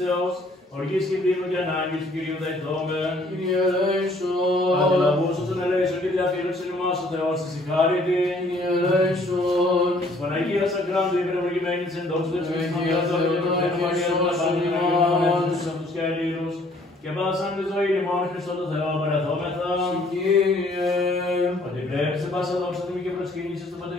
Θεός, οργής και πλήνου και ανάγκης του Κυρίου δεκτόμεν. Kyrie eleison, Αντιλαβούσος τον ελέησον και διαφύλαξον ημάς ο Θεός της συγχάρητη. Kyrie eleison, Της Παναγίας Ακράντου υπερευλογημένη της εντός του Αγία Ευαγγελίας του Θεοτόκη, Θεού Μαρίας του σώσον Απάντου ημάς. τους αυτούς και αλλήλους και πάσαν τη ζωή ημών Χριστό το Θεό παραθόμεθα. Kyrie, Ότι πρέπει σε πάσα δόξα του και προσκύνηση του Πατέρ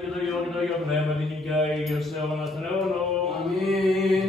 και το Υιό και το Υιό Πνεύμα την νικιά Ήγιος Θεώνας τον αιώνο. Αμήν.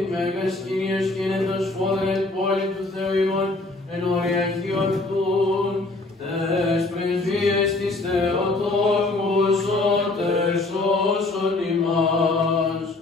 Πρεσβείες της Θεοτόκου, σώτερ σώσον ημάς.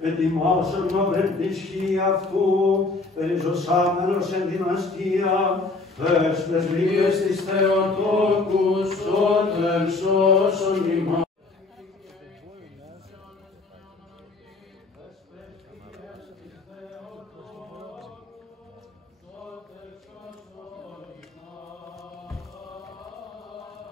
ετοιμάσον να βρεν τη σχή αυτού, περιζωσάμενος εν δυναστεία, τες πρεσβείες Πρεσβείες της Θεοτόκου, σώτερ σώσον ημάς.